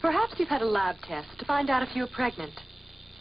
Perhaps you've had a lab test to find out if you're pregnant.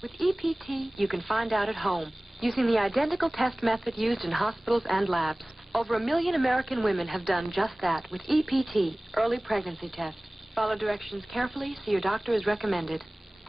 With EPT, you can find out at home using the identical test method used in hospitals and labs. Over a million American women have done just that with EPT, early pregnancy test. Follow directions carefully so your doctor is recommended.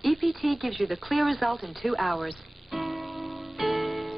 EPT gives you the clear result in two hours.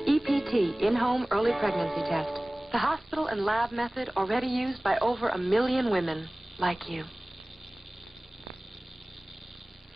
EPT, in-home early pregnancy test. The hospital and lab method already used by over a million women like you.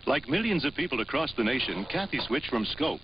Like millions of people across the nation, Kathy switched from Scope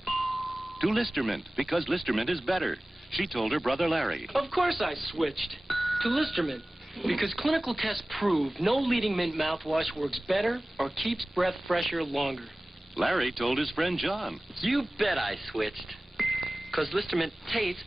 to Listermint because Listermint is better. She told her brother Larry. Of course I switched to Listermint because clinical tests prove no leading mint mouthwash works better or keeps breath fresher longer. Larry told his friend John. You bet I switched. Because Listermint tastes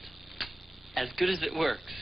as good as it works.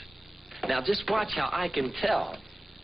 Now just watch how I can tell.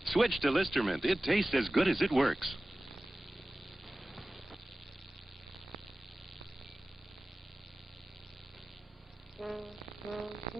Switch to Listermint. It tastes as good as it works.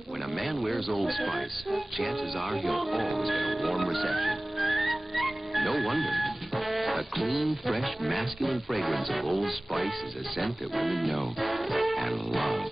When a man wears Old Spice, chances are he'll always get a warm reception. No wonder. The clean, fresh, masculine fragrance of Old Spice is a scent that women know and love.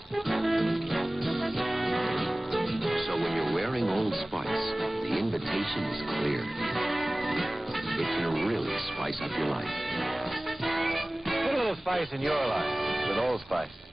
So when you're wearing Old Spice, the invitation is clear. It can really spice up your life. Put a little spice in your life with Old Spice.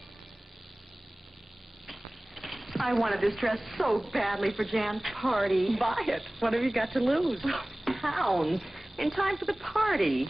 I wanted this dress so badly for Jan's party. Buy it. What have you got to lose? Oh, pounds. In time for the party.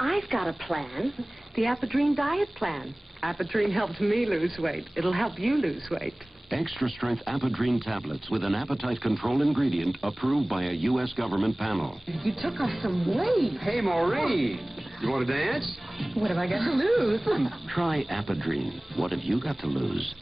I've got a plan. The Appedrine diet plan. Appedrine helps me lose weight. It'll help you lose weight. Extra strength Appedrine tablets with an appetite control ingredient approved by a U.S. government panel. You took off some weight. Hey, Maureen. You want to dance? What have I got to lose? Try Appedrine. What have you got to lose?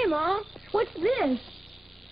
Hey, Mom, what's this?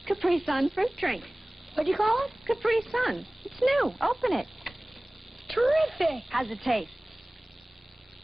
Capri Sun fruit drink. What do you call it? Capri Sun. It's new. Open it. Terrific. How's it taste?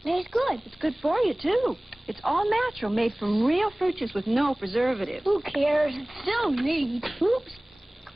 Tastes good. It's good for you, too. It's all natural, made from real fruit juice with no preservatives. Who cares? It's still neat. Oops.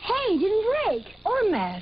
Hey, didn't break. Or mess.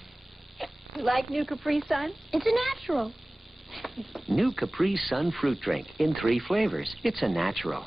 You like new Capri Sun? It's a natural. New Capri Sun fruit drink in three flavors. It's a natural.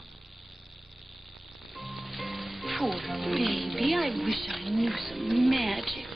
Poor baby, I wish I knew some magic.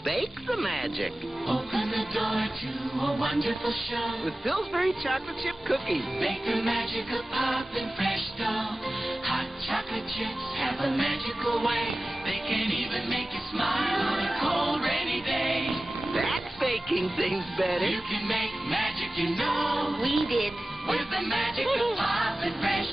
Bake the magic. Open the door to a wonderful show. With Pillsbury chocolate chip cookies. Make the magic of Poppin' Fresh dough. Hot chocolate chips have a magical way. They can even make you smile on a cold, rainy day. That's baking things better. You can make magic, you know. We did. With the magic of Poppin' Fresh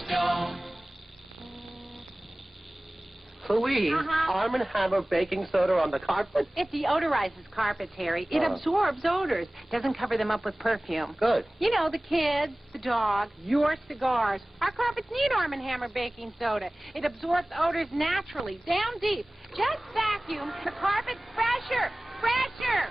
Louise, Uh-huh. Arm & Hammer baking soda on the carpet? It deodorizes carpets, Harry. It Oh. absorbs odors. Doesn't cover them up with perfume. Good. You know, the kids, the dog, your cigars. Our carpets need Arm & Hammer baking soda. It absorbs odors naturally, down deep. Just vacuum, the carpet fresher, fresher.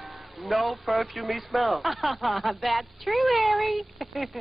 No perfumey smell. That's true, Harry.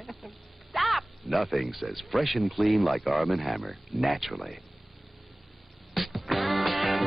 Stop. Nothing says fresh and clean like Arm & Hammer, naturally.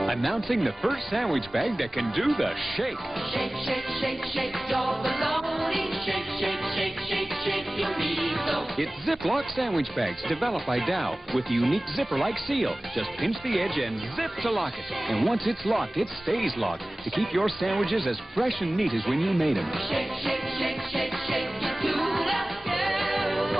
Announcing the first sandwich bag that can do the shake. Shake, shake, shake, shake, all baloney. Shake, shake, shake, shake, shake your measles. Oh. It's Ziploc sandwich bags developed by Dow with a unique zipper-like seal. Just pinch the edge and zip to lock it. And once it's locked, it stays locked to keep your sandwiches as fresh and neat as when you made them. Shake, shake, shake, shake, shake your tuna.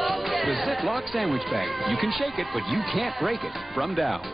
Oh, The. Ziploc sandwich bag. You can shake it, but you can't break it. From Dow.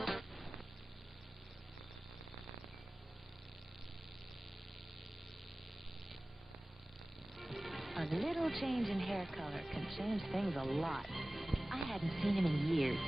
A little change in hair color can change things a lot. I hadn't seen him in years.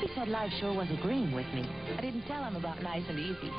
He said life sure was agreeing with me. I didn't tell him about nice and easy.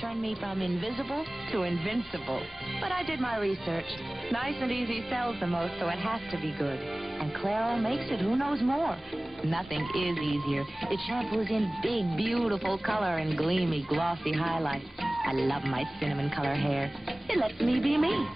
Turned me from invisible to invincible. But I did my research. Nice and easy sells the most, so it has to be good. And Clairol makes it who knows more. Nothing is easier. It shampoos in big, beautiful color and gleamy, glossy highlights. I love my cinnamon color hair. It lets me be me.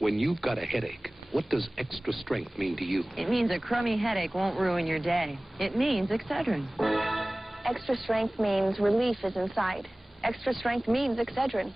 When you've got a headache, what does extra strength mean to you? It means a crummy headache won't ruin your day. It means Excedrin. Extra strength means relief is inside. Extra strength means Excedrin.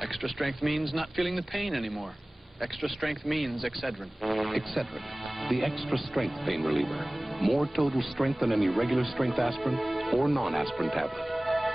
Extra strength means not feeling the pain anymore. Extra strength means Excedrin. Excedrin, the extra strength pain reliever. More total strength than any regular strength aspirin or non-aspirin tablet.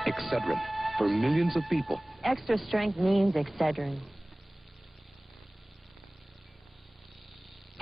Excedrin, for millions of people. Extra strength means Excedrin.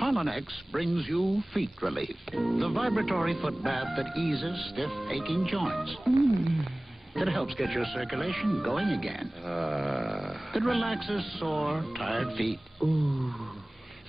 Pollenex brings you feet relief. The vibratory foot bath that eases stiff, aching joints. Mm. It helps get your circulation going again. Uh. It relaxes sore, tired feet.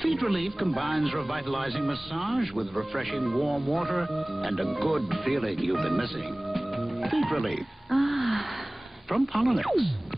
Feet relief combines revitalizing massage with refreshing warm water and a good feeling you've been missing. Feet relief ah. from Pollenex.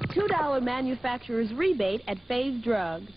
$2 manufacturer's rebate at Fay's Drugs.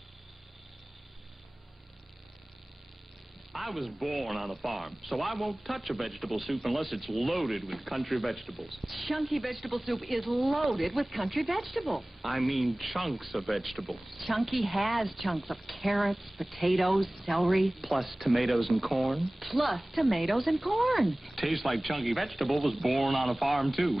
I was born on a farm, so I won't touch a vegetable soup unless it's loaded with country vegetables. Chunky vegetable soup is loaded with country vegetables. I mean chunks of vegetables. Chunky has chunks of carrots, potatoes, celery, Plus tomatoes and corn. plus tomatoes and corn. Tastes like chunky vegetable was born on a farm, too.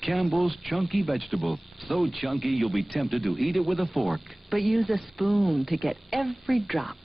Campbell's Chunky Vegetable. So chunky you'll be tempted to eat it with a fork. But use a spoon to get every drop.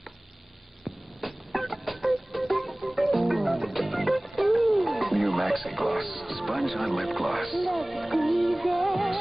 Maxi Gloss. Sponge on lip gloss.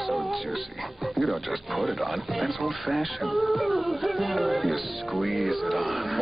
So juicy. You don't just put it on. That's old fashioned. You squeeze it on.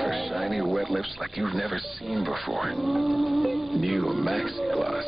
For shiny wet lips like you've never seen before. New Maxi Gloss.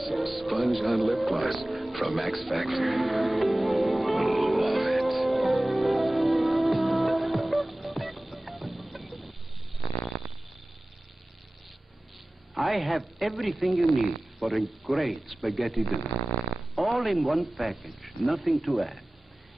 Sponge on lip gloss from Max Factor. I have everything you need for a great spaghetti dinner. All in one package, nothing to add.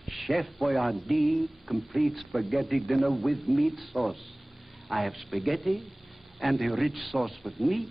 Chef Boyardee complete spaghetti dinner with meat sauce. I have spaghetti and a rich sauce with meat,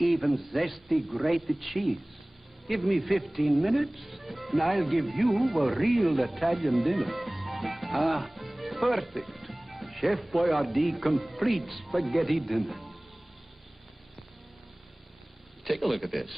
even zesty grated cheese. Give me 15 minutes, and I'll give you a real Italian dinner. Ah, perfect. Chef Boyardee complete spaghetti dinner. Take a look at this.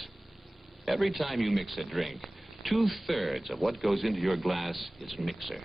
Every time you mix a drink, two-thirds of what goes into your glass is mixer.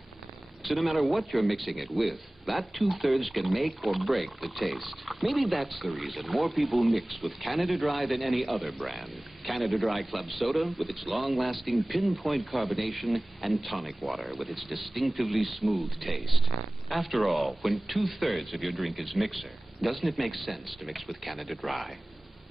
So no matter what you're mixing it with, that two-thirds can make or break the taste. Maybe that's the reason more people mix with Canada Dry than any other brand. Canada Dry Club Soda with its long-lasting pinpoint carbonation and tonic water with its distinctively smooth taste. After all, when two-thirds of your drink is mixer, doesn't it make sense to mix with Canada Dry?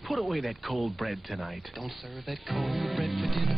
Put away that cold bread tonight. Don't serve that cold bread for dinner.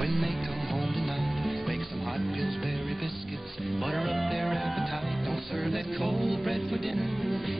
When they come home tonight, make some hot Pillsbury biscuits. Butter up their appetite. Don't serve that cold bread for dinner.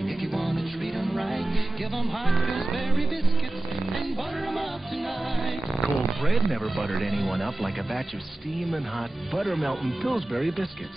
If you want to treat 'em right, give 'em hot Pillsbury biscuits and butter 'em up tonight. Cold bread never buttered anyone up like a batch of steaming hot butter melting Pillsbury biscuits.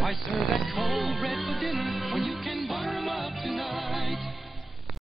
Why serve that cold bread for dinner when you